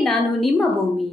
ನಾನು ನಿಮ್ಮ ಭೂಮಿ.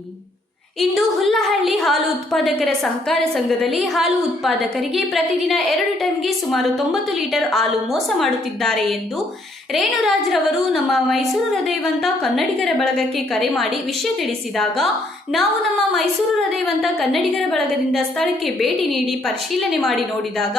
ಇಂದು ಹುಲ್ಲಹಳ್ಳಿ ಹಾಲು ಉತ್ಪಾದಕರ ಸಹಕಾರ ಸಂಘದಲ್ಲಿ ಹಾಲು ಉತ್ಪಾದಕರಿಗೆ ಪ್ರತಿದಿನ ಎರಡು ಟನ್ಗೆ ಸುಮಾರು ತೊಂಬತ್ತು ಲೀಟರ್ ಹಾಲು ಮೋಸ ಮಾಡುತ್ತಿದ್ದಾರೆ ಎಂದು ರೇಣುರಾಜ್ ರವರು ನಮ್ಮ ಮೈಸೂರು ಹೃದಯವಂತ ಕನ್ನಡಿಗರ ಬಳಗಕ್ಕೆ ಕರೆ ಮಾಡಿ ವಿಷಯ ತಿಳಿಸಿದಾಗ, ನಾವು ನಮ್ಮ ಮೈಸೂರು ಹೃದಯವಂತ ಕನ್ನಡಿಗರ ಬಳಗದಿಂದ ಸ್ಥಳಕ್ಕೆ ಭೇಟಿ ನೀಡಿ ಪರಿಶೀಲನೆ ಮಾಡಿ ನೋಡಿದಾಗ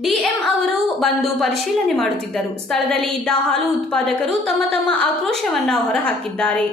ಡಿಎಂ ಅವರು ಬಂದು ಪರಿಶೀಲನೆ ಮಾಡುತ್ತಿದ್ದರು. ಸ್ಥಳದಲ್ಲಿ ಇದ್ದ ಹಾಲು ಉತ್ಪಾದಕರು ತಮ್ಮ ತಮ್ಮ ಆಕ್ರೋಶವನ್ನ ಹೊರಹಾಕಿದ್ದಾರೆ.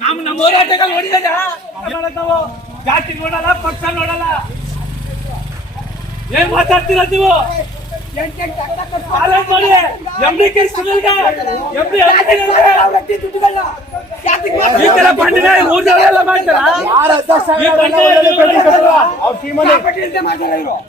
ನಾವು ನಮ್ಮ ಹೋರಾಟಗಳು ನೋಡಿದಾಗ ನಾವು ಜಾತಿ ನೋಡಲ್ಲ, ಪಕ್ಷ ನೋಡಲ್ಲ. ಏನ್ ಮಾತಾಡ್ತೀರ ನೀವು? ಕಾಲೇಜ್ ನೋಡಿ ಎಂ ಡಿ ಕೆ ಸುನಿಲ್ಗೆ ಎಂ ಡಿ ಈ ತರ ಬಂದಿದೆ ಊರ್ದವರೆಲ್ಲ ಮಾಡ್ತಾರ? ಈ ಬಂದಿದೆ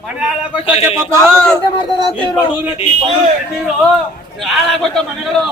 ಮನೆ ಹಾಳಾಗೋಯ್ತಕ್ಕೆ ಪಾಪ. ಈ ಬಡವ್ರ ಈ ಬಡವ್ರ ಕಣ್ಣೀರು. ಹಾಳಾಗೋಯ್ತ ಮನೆಗಳು.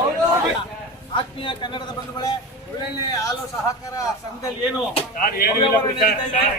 ಆತ್ಮೀಯ ಕನ್ನಡದ ಬಂಧುಗಳೇ ಒಳ್ಳೆ ಹಾಲು ಸಹಕಾರ ಸಂಘದಲ್ಲಿ ಏನು?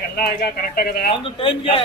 ಎಲ್ಲ ಈಗ ಕರೆಕ್ಟ್ ಆಗದ. ಒಂದು ಟೈಮ್ಗೆ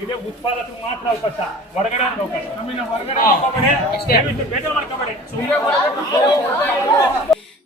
ಇದೇ ಉತ್ಪಾದಕ ಮಾತ್ರ ಅವಕಾಶ. ಹೊರಗಡೆ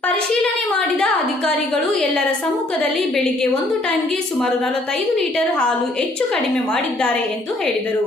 ಪರಿಶೀಲನೆ ಮಾಡಿದ ಅಧಿಕಾರಿಗಳು ಎಲ್ಲರ ಸಮ್ಮುಖದಲ್ಲಿ ಬೆಳಿಗ್ಗೆ ಒಂದು ಟೈಮ್ಗೆ ಸುಮಾರು ನಲವತ್ತೈದು ಲೀಟರ್ ಹಾಲು ಹೆಚ್ಚು ಕಡಿಮೆ ಮಾಡಿದ್ದಾರೆ ಎಂದು ಹೇಳಿದರು.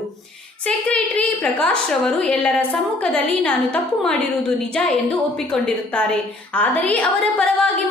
ಸೆಕ್ರೆಟರಿ ಪ್ರಕಾಶ್ ರವರು ಎಲ್ಲರ ಸಮ್ಮುಖದಲ್ಲಿ ನಾನು ತಪ್ಪು ಮಾಡಿರುವುದು ನಿಜ ಎಂದು ಒಪ್ಪಿಕೊಂಡಿರುತ್ತಾರೆ. ಆದರೆ ಅವರ ಪರವಾಗಿ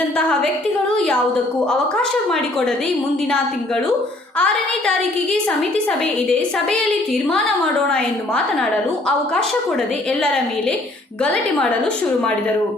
ಮಾತನಾಡಿದಂತಹ ವ್ಯಕ್ತಿಗಳು ಯಾವುದಕ್ಕೂ ಅವಕಾಶ ಮಾಡಿಕೊಡದೆ ಮುಂದಿನ ತಿಂಗಳು ಆರನೇ ತಾರೀಕಿಗೆ ಸಮಿತಿ ಸಭೆ ಇದೆ. ಸಭೆಯಲ್ಲಿ ತೀರ್ಮಾನ ಮಾಡೋಣ ಎಂದು ಮಾತನಾಡಲು ಅವಕಾಶ ಕೊಡದೆ ಎಲ್ಲರ ಮೇಲೆ ಗಲಾಟೆ ಮಾಡಲು ಶುರು ಮಾಡಿದರು.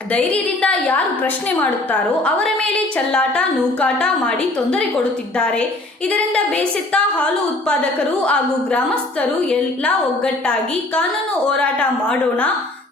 ಧೈರ್ಯದಿಂದ ಯಾರು ಪ್ರಶ್ನೆ ಮಾಡುತ್ತಾರೋ ಅವರ ಮೇಲೆ ಚಲ್ಲಾಟ, ನೂಕಾಟ ಮಾಡಿ ತೊಂದರೆ ಕೊಡುತ್ತಿದ್ದಾರೆ. ಇದರಿಂದ ಬೇಸತ್ತ ಹಾಲು ಉತ್ಪಾದಕರು ಹಾಗೂ ಗ್ರಾಮಸ್ಥರು ಎಲ್ಲ ಒಗ್ಗಟ್ಟಾಗಿ ಕಾನೂನು ಹೋರಾಟ ಮಾಡೋಣ,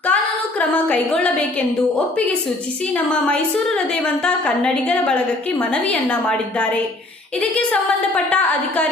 ಕಾನೂನು ಕ್ರಮ ಕೈಗೊಳ್ಳಬೇಕೆಂದು ಒಪ್ಪಿಗೆ ಸೂಚಿಸಿ ನಮ್ಮ ಮೈಸೂರು ಹೃದಯವಂತ ಕನ್ನಡಿಗರ ಬಳಗಕ್ಕೆ ಮನವಿಯನ್ನ ಮಾಡಿದ್ದಾರೆ. ಇದಕ್ಕೆ ಸಂಬಂಧಪಟ್ಟ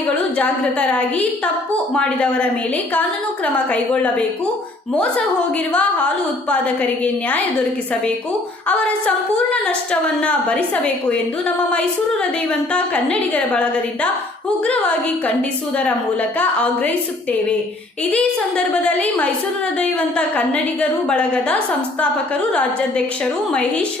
ಅಧಿಕಾರಿಗಳು ಜಾಗೃತರಾಗಿ ತಪ್ಪು ಮಾಡಿದವರ ಮೇಲೆ ಕಾನೂನು ಕ್ರಮ ಕೈಗೊಳ್ಳಬೇಕು, ಮೋಸ ಹೋಗಿರುವ ಹಾಲು ಉತ್ಪಾದಕರಿಗೆ ನ್ಯಾಯ ದೊರಕಿಸಬೇಕು, ಅವರ ಸಂಪೂರ್ಣ ನಷ್ಟವನ್ನ ಭರಿಸಬೇಕು ಎಂದು ನಮ್ಮ ಮೈಸೂರು ಹೃದಯವಂತ ಕನ್ನಡಿಗರ ಬಳಗದಿಂದ ಉಗ್ರವಾಗಿ ಖಂಡಿಸುವುದರ ಮೂಲಕ ಆಗ್ರಹಿಸುತ್ತೇವೆ. ಇದೇ ಸಂದರ್ಭದಲ್ಲಿ ಮೈಸೂರು ಹೃದಯವಂತ ಕನ್ನಡಿಗರು ಬಳಗದ ಸಂಸ್ಥಾಪಕರು, ರಾಜ್ಯಾಧ್ಯಕ್ಷರು ಮಹೇಶ್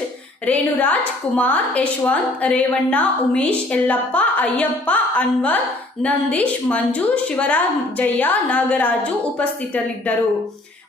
ರೇಣುರಾಜ್ ಕುಮಾರ್, ಯಶವಂತ್, ರೇವಣ್ಣ, ಉಮೇಶ್ ಎಲ್ಲಪ್ಪ ಅಯ್ಯಪ್ಪ, ಅನ್ವರ್, ನಂದೀಶ್, ಮಂಜು ಶಿವರಾಜಯ್ಯ ನಾಗರಾಜು ಉಪಸ್ಥಿತರಿದ್ದರು.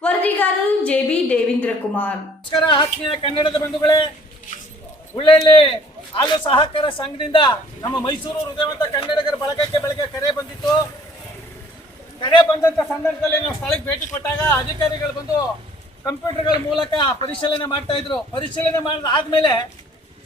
ವರದಿಗಾರರು ಜೆಬಿ ದೇವೇಂದ್ರ ಕುಮಾರ್. ನಮಸ್ಕಾರ, ಆತ್ಮೀಯ ಕನ್ನಡದ ಬಂಧುಗಳೇ. ಉಳ್ಳಳ್ಳಿ ಹಾಲು ಸಹಕಾರ ಸಂಘದಿಂದ ನಮ್ಮ ಮೈಸೂರು ಹೃದಯವಂತ ಕನ್ನಡಿಗರ ಬಳಗಕ್ಕೆ ಬೆಳಗ್ಗೆ ಕರೆ ಬಂದಿತ್ತು. ಕರೆ ಬಂದಂತ ಸಂದರ್ಭದಲ್ಲಿ ನಾವು ಸ್ಥಳಕ್ಕೆ ಭೇಟಿ ಕೊಟ್ಟಾಗ ಅಧಿಕಾರಿಗಳು ಬಂದು ಕಂಪ್ಯೂಟರ್ಗಳ ಮೂಲಕ ಪರಿಶೀಲನೆ ಮಾಡ್ತಾ ಇದ್ರು. ಪರಿಶೀಲನೆ ಮಾಡಿದಾದ್ಮೇಲೆ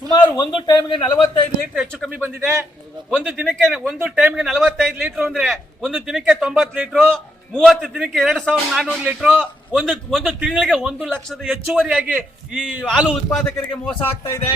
ಸುಮಾರು ಒಂದು ಟೈಮ್ಗೆ ನಲವತ್ತೈದು ಲೀಟರ್ ಹೆಚ್ಚು ಕಮ್ಮಿ ಬಂದಿದೆ. ಒಂದು ದಿನಕ್ಕೆ ಒಂದು ಟೈಮ್ಗೆ ನಲವತ್ತೈದು ಲೀಟರ್ ಅಂದ್ರೆ ಒಂದು ದಿನಕ್ಕೆ ತೊಂಬತ್ತು ಲೀಟ್ರು, ಮೂವತ್ತು ದಿನಕ್ಕೆ ಎರಡು ಸಾವಿರದ ನಾನ್ನೂರು ಲೀಟ್ರು, ಒಂದು ಒಂದು ತಿಂಗಳಿಗೆ ಒಂದು ಲಕ್ಷದ ಹೆಚ್ಚುವರಿಯಾಗಿ ಈ ಹಾಲು ಉತ್ಪಾದಕರಿಗೆ ಮೋಸ ಆಗ್ತಾ ಇದೆ.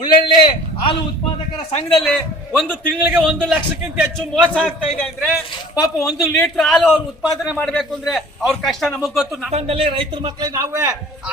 ಉಳ್ಳಳ್ಳಿ ಹಾಲು ಉತ್ಪಾದಕರ ಸಂಘದಲ್ಲಿ ಒಂದು ತಿಂಗಳಿಗೆ ಒಂದು ಲಕ್ಷಕ್ಕಿಂತ ಹೆಚ್ಚು ಮೋಸ ಆಗ್ತಾ ಇದೆ ಅಂದ್ರೆ ಪಾಪ ಒಂದು ಲೀಟರ್ ಹಾಲು ಅವ್ರು ಉತ್ಪಾದನೆ ಮಾಡ್ಬೇಕು ಅಂದ್ರೆ ಅವ್ರ ಕಷ್ಟ ನಮಗ್ ಗೊತ್ತು. ನಮ್ಮಲ್ಲಿ ರೈತರ ಮಕ್ಕಳೇ ನಾವೇ.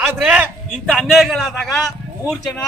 ಆದ್ರೆ ಇಂಥ ಅನ್ಯಾಯಗಳಾದಾಗ ಮೂರ್ ಜನ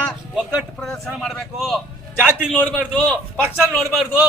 ಒಗ್ಗಟ್ಟು ಪ್ರದರ್ಶನ ಮಾಡ್ಬೇಕು. ಜಾತಿ ನೋಡ್ಬಾರ್ದು, ಪಕ್ಷ ನೋಡ್ಬಾರ್ದು.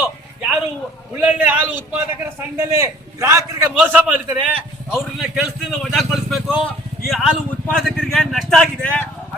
ಯಾರು ಉಳ್ಳಳ್ಳಿ ಹಾಲು ಉತ್ಪಾದಕರ ಸಂಘದಲ್ಲಿ ಗ್ರಾಹಕರಿಗೆ ಮೋಸ ಮಾಡಿದರೆ ಅವ್ರನ್ನ ಕೆಲಸದಿಂದ ವಜಾಗೊಳಿಸ್ಬೇಕು. ಈ ಹಾಲು ಉತ್ಪಾದಕರಿಗೆ ನಷ್ಟ ಆಗಿದೆ.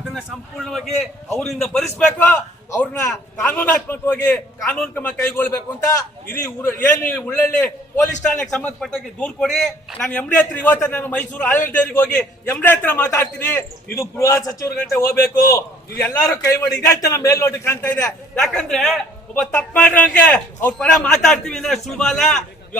ಅದನ್ನ ಸಂಪೂರ್ಣವಾಗಿ ಅವರಿಂದ ಭರಿಸ್ಬೇಕು, ಅವ್ರನ್ನ ಕಾನೂನಾತ್ಮಕವಾಗಿ ಕಾನೂನು ಕ್ರಮ ಕೈಗೊಳ್ಬೇಕು ಅಂತ ಇಡೀ ಊರು ಏನು ಉಳ್ಳಳ್ಳಿ ಪೊಲೀಸ್ ಠಾಣೆಗೆ ಸಂಬಂಧಪಟ್ಟಾಗಿ ದೂರು ಕೊಡಿ. ನಾನು ಎಮ್ಡಿ ಹತ್ರ ಇವತ್ತ ನಾನು ಮೈಸೂರು ಆಯಿಲ್ ಡೈರಿಗೆ ಹೋಗಿ ಎಮ್ಡಿ ಹತ್ರ ಮಾತಾಡ್ತೀನಿ. ಇದು ಗೃಹ ಸಚಿವರ ಗಂಟೆ ಹೋಗ್ಬೇಕು. ಇದು ಎಲ್ಲರೂ ಕೈ ಮಾಡಿ ಇದೇ ನಮ್ಮ ಮೇಲ್ನೋಟಿ ಕಾಣ್ತಾ ಇದೆ. ಯಾಕಂದ್ರೆ ಒಬ್ಬ ತಪ್ಪು ಮಾಡಿರೋಂಗೆ ಅವ್ರ ಪರ ಮಾತಾಡ್ತೀವಿ ಅಂದ್ರೆ ಸುಲಭ ಅಲ್ಲ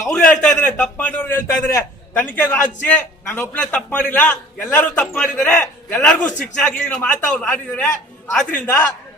ಅವ್ರು ಹೇಳ್ತಾ ಇದಾರೆ, ತಪ್ಪು ಮಾಡಿರೋರು ಹೇಳ್ತಾ ಇದಾರೆ. ತನಿಖೆ ಹಾಕ್ಸಿ ನಾನು ಒಬ್ಬನೇ ತಪ್ಪು ಮಾಡಿಲ್ಲ. ಎಲ್ಲರೂ ತಪ್ಪು ಮಾಡಿದ್ದಾರೆ. ಎಲ್ಲರಿಗೂ ಶಿಕ್ಷೆ ಆಗಲಿ ನಮ್ಮ ಮಾತ ಅವ್ರು ಆಡಿದ್ದಾರೆ ಆದ್ರಿಂದ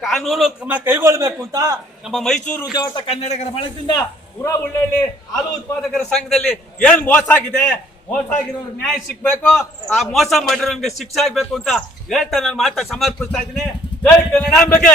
ಕಾನೂನು ಕ್ರಮ ಕೈಗೊಳ್ಳಬೇಕು ಅಂತ ನಮ್ಮ ಮೈಸೂರು ಉದ್ಯೋಗ ಕನ್ನಡಿಗರ ಮಳೆಯಿಂದ ಪುರ ಉಳ್ಳಳ್ಳಿ ಹಾಲು ಉತ್ಪಾದಕರ ಸಂಘದಲ್ಲಿ ಏನ್ ಮೋಸ ಆಗಿದೆ, ಮೋಸ ಆಗಿರೋ ನ್ಯಾಯ ಸಿಗ್ಬೇಕು, ಆ ಮೋಸ ಮಾಡಿರೋನ್ಗೆ ಶಿಕ್ಷೆ ಆಗ್ಬೇಕು ಅಂತ ಹೇಳ್ತಾ ನಾನು ಮಾತಾ ಸಮರ್ಪಿಸ್ತಾ ಇದ್ದೀನಿ. ಜೈ ಕನ್ನಡ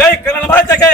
ಜೈ ಕನ್ನಡ ಮಾತೆಗೆ.